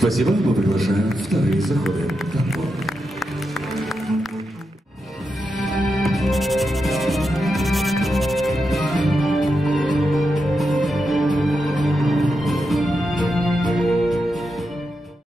Спасибо, мы приглашаем вторые заходы. Тамбов.